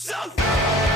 So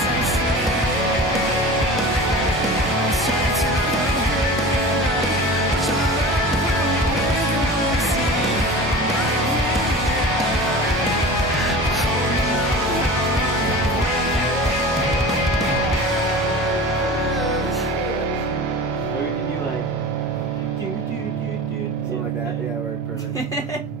Yeah, we're perfect.